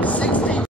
60